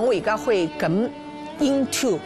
我而家會咁 into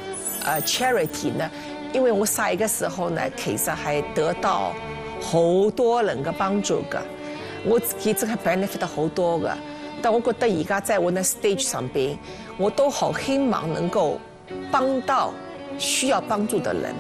誒 charity 呢？因為我細嘅時候呢，其實係得到好多人嘅幫助㗎，我自己真係 benefit 得好多㗎。但我覺得而家在我那 stage 上邊，我都好希望能夠幫到需要幫助的人，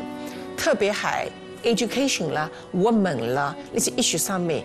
特別係 education 啦、women 啦呢些 issue 上面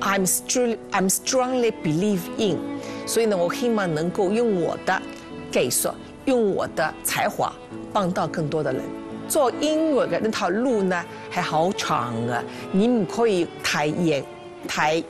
，I'm strong I'm strongly believe in。所以呢，我希望能夠用我的技术，用我的才华帮到更多的人。做音乐嘅那条路呢还好长嘅，你唔可以太嚴太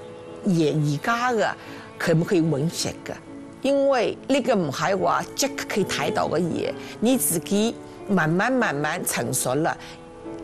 嚴而家嘅。可唔可以揾食嘅？因为呢个唔系话即刻可以睇到嘅嘢，你自己慢慢慢慢成熟了，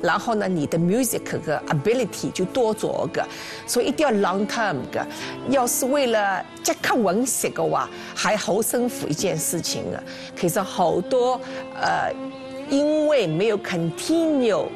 然后呢，你的 music 嘅 ability 就多做个，所以一定要 long term 嘅。要是为了即刻揾食嘅話，係好辛苦一件事情啊。其實好多、呃，因为没有 continue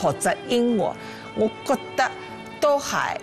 或者音乐，我觉得都还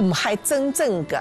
唔係真正嘅。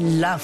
Love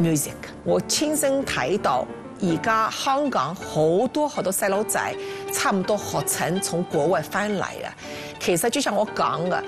music，我亲身睇到而家香港好多好多細路仔差唔多學成從國外翻嚟啊！其實就像我講嘅，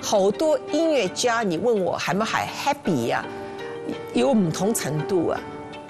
好多音樂家，你問我係咪係 happy 啊？有唔同程度啊！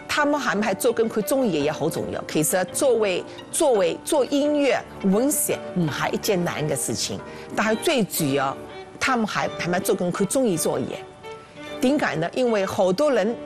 他們係唔係做緊佢中意嘅嘢好重要。其实作为作为做音乐、文学唔系一件难嘅事情，但系最主要，他們係係咪做緊佢中意做嘢？点解呢？因为好多人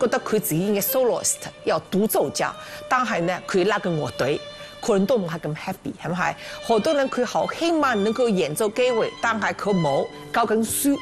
覺得佢自己應該 soloist 要獨奏家，但係呢佢拉個樂隊，可能都唔係咁 happy，係咪？好多人佢好希望能夠演奏機會，但係佢冇教緊書，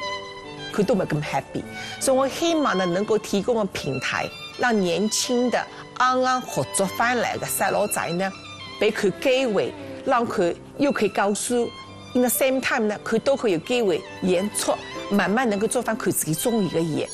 佢都唔係咁 happy。所以我希望呢能夠提供個平台，讓年輕的啱啱學咗翻嚟嘅細路仔呢，俾佢機會，讓佢又可以教書，in the same time 呢佢都可以有機會演出。慢慢能夠做翻佢自己中意嘅嘢。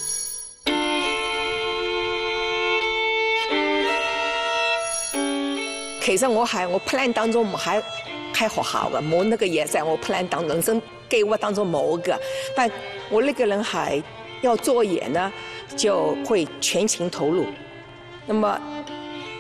其实我还我 plan 当中唔係開學校嘅，冇那个嘢在我 plan 当中，人生計劃當中冇嘅。但我呢个人还要做嘢呢，就会全情投入。那么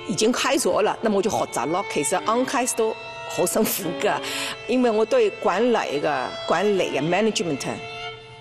已经开咗了，那么我就學習咯。其实刚开始都好辛苦嘅，因为我对管理嘅管理嘅 management。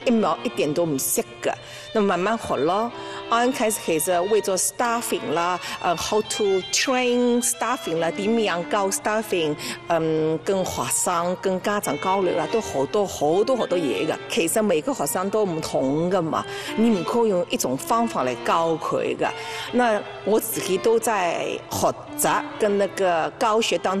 一秒一點都唔識㗎，那慢慢學咯。啱開始其實為咗 staffing 啦，誒 how to train staffing 啦，點樣教 staffing，嗯，跟學生、跟家長交流啦，都好多好多好多嘢㗎。其實每個學生都唔同㗎嘛，你唔可以用一種方法嚟教佢㗎。那我自己都在學習跟那個教學當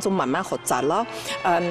中慢慢學習咯。嗯，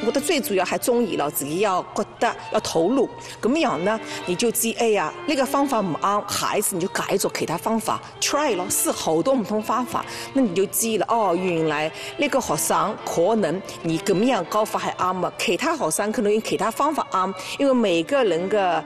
我覺得最主要係中意咯，自己要覺得要投入，咁樣呢，你就知哎呀，那个方法唔啱，孩子你就改咗其他方法，try 咯，試好多唔同方法，那你就知了。哦，原来呢个学生可能你咁样教法係啱啊，其他学生可能用其他方法啱，因为每个人嘅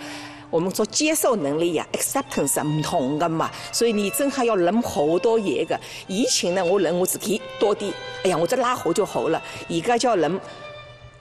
我们说接受能力呀，acceptance 唔同噶嘛，所以你真系要谂好多嘢噶。以前呢，我谂我自己多啲，哎呀，我再拉好就好了。而家就要諗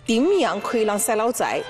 點樣可以讓細路仔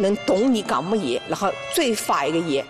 能懂你講乜嘢，然後最快嘅嘢。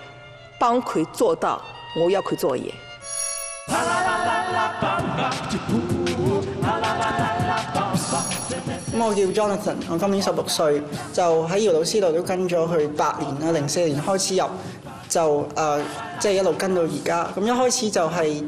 幫佢做到，我要佢做嘢。咁我叫 Jonathan，我今年十六歲，就喺姚老師度都跟咗佢八年啦，零四年開始入，就誒即係一路跟到而家。咁一開始就係、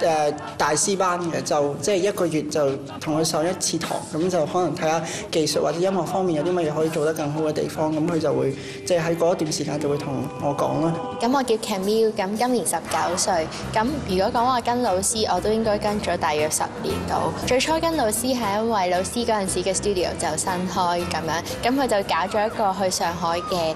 誒、大師班嘅就即係一個月就同佢上一次堂，咁就可能睇下技術或者音樂方面有啲乜嘢可以做得更好嘅地方，咁佢就會即係喺嗰一段時間就會同我講啦。咁我叫 Camille，咁今年十九歲。咁如果講話跟老師，我都應該跟咗大約十年到。最初跟老師係因為老師嗰陣時嘅 studio 就新開咁樣，咁佢就搞咗一個去上海嘅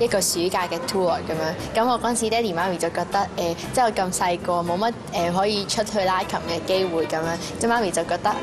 一個暑假嘅 tour 咁樣。咁我嗰陣時爹哋媽咪就覺得誒，即係我咁細個冇乜誒可以出。去拉琴嘅機會咁樣，即媽咪就覺得誒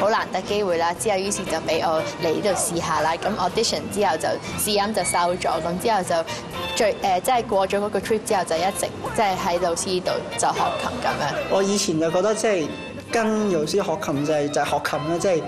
好、難得機會啦，之後於是就俾我嚟呢度試下啦。咁 audition 之後就試音就收咗，咁之後就最誒即係過咗嗰個 trip 之後就一直即係喺老師度就學琴咁樣。我以前就覺得即係跟老師學琴就係、就係、是、學琴啦，即、就、係、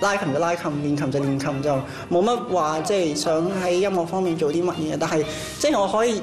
拉琴就拉琴，練琴就練琴，就冇乜話即係想喺音樂方面做啲乜嘢。但係即係我可以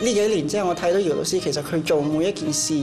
呢幾年即係、我睇到姚老師其實佢做每一件事。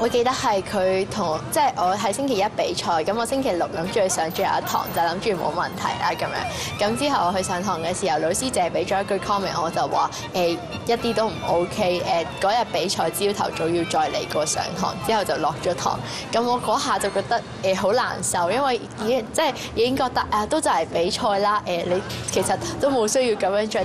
我記得係佢同即係我喺星期一比賽，咁我星期六諗住去上最後一堂，就諗住冇問題啦咁樣。咁之後我去上堂嘅時候，老師淨係俾咗一句 comment，我就話誒、欸、一啲都唔 OK，誒嗰日比賽朝頭早要再嚟過上堂，之後就落咗堂。咁我嗰下就覺得誒好難受，因為已經即係已經覺得啊都就係比賽啦，誒你其實都冇需要咁樣再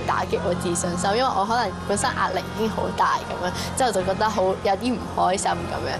打擊我自信心，因為我可能本身壓力已經好大咁樣，之後就覺得好有啲唔開心咁樣。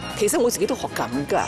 其實我自己都學緊㗎，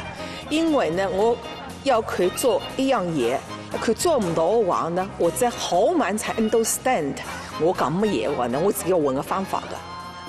因為呢，我要佢做一樣嘢，佢做唔到嘅話呢，我真好難才 understand 我講乜嘢話呢，我自己要揾個方法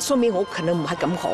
㗎，說明我可能唔係咁好，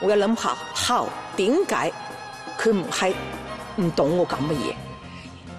我要諗下 how 點解佢唔係唔懂我講乜嘢，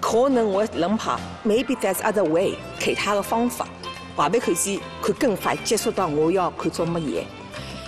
可能我諗下 maybe there's other way 其他嘅方法話俾佢知，佢更快接觸到我要佢做乜嘢。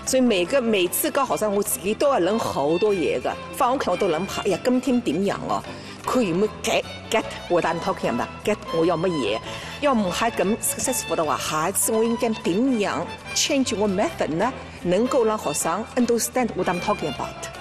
所以每个每次教學生我自己都要谂好多嘢噶，翻屋企我都谂下，哎呀，今天點樣啊？佢有冇 get get 我但 talking 嘛？get 我要乜嘢？要唔係咁 successful 嘅话，下一次我应该点样 change 我 method 呢？能够让学生 understand what I'm talking about。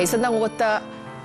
其實呢，我觉得，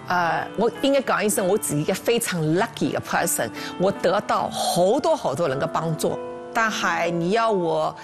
誒，我應該講一声我自己一个非常 lucky 嘅 person，我得到好多好多人嘅幫助。但係你要我，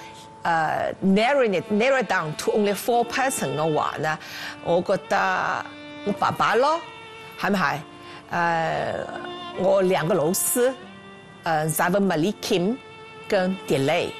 誒，narrow it narrow down to only four person 嘅話呢，我覺得我爸爸咯，係咪係？誒，我兩個老師，誒，Zavan Malikim 跟 Delay，誒，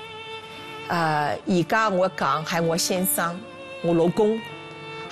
而家我講係我先生，我老公。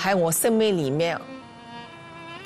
喺我生命里面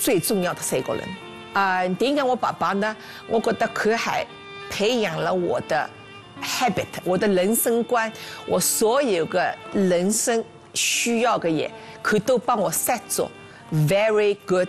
最重要的三个人。啊，點解我爸爸呢？我覺得佢係培養了我的 habit，我的人生觀，我所有的人生需要嘅嘢，佢都幫我 set 咗 very good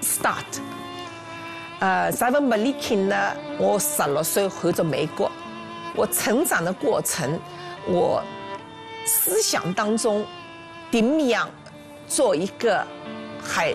start。啊，Simon Malikin 呢？我十六歲去咗美國，我成長的過程，我思想當中。點樣做一個係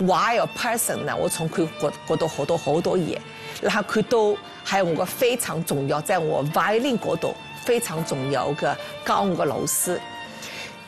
worthwhile person 呢？我從佢嗰嗰度學到好多嘢，然後佢都係我個非常重要，在我 violin 嗰度非常重要嘅教我嘅老師。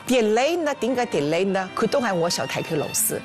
Delay 呢？點解 Delay 呢？佢都係我小提琴老師。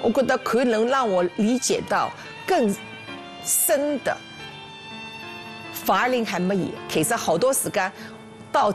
我覺得佢能讓我理解到更深的 violin 係乜嘢。其實好多時間到。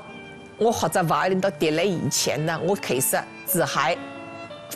我學習 violin 到 Delay 以前呢，我其實只係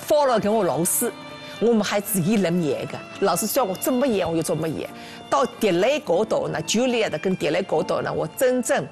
follow 緊我老师，我们还自己諗嘢嘅。老师叫我怎么演，我就怎么演。到 Delay 嗰度呢，Juliet 跟 Delay 嗰度呢，我真正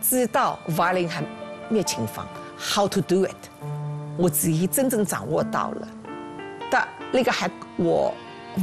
知道 violin 係咩情況，how to do it，我自己真正掌握到了。但呢個係我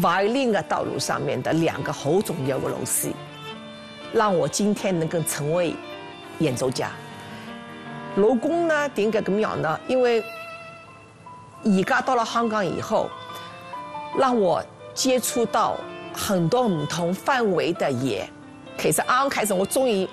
violin 的道路上面的两个好重要的老师，让我今天能够成为演奏家。老公呢，点解咁样呢？因为而家到了香港以后，让我接触到很多唔同范围的嘢。其實啱啱開始，我终于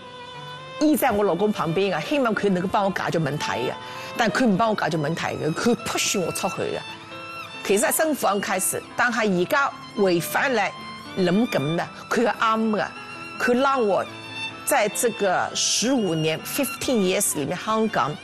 依在我老公旁邊啊，希望佢能夠幫我解決問題嘅。但佢唔幫我解決問題嘅，佢 push 我出去嘅。其實辛苦啱開始，但係而家回翻嚟諗咁呢，佢係啱嘅。佢讓我在這個十五年 fifteen years 里面，香港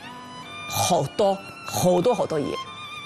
好多好多好多嘢，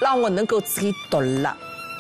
让我能够自己独立，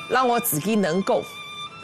让我自己能够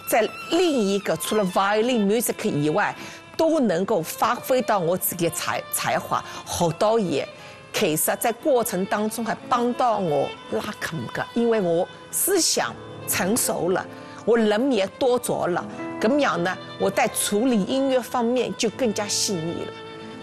在另一个除了 violin music 以外。都能够发挥到我自己的才才华，好多嘢。其實，在过程当中还帮到我拉琴嘅，因为我思想成熟了，我人也多着了。咁样呢，我在处理音乐方面就更加细腻了。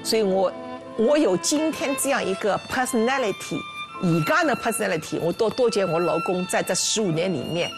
所以我我有今天这样一个 personality，而家嘅 personality，我多多謝我老公在这十五年里面，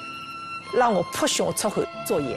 让我 push 我出去做嘢。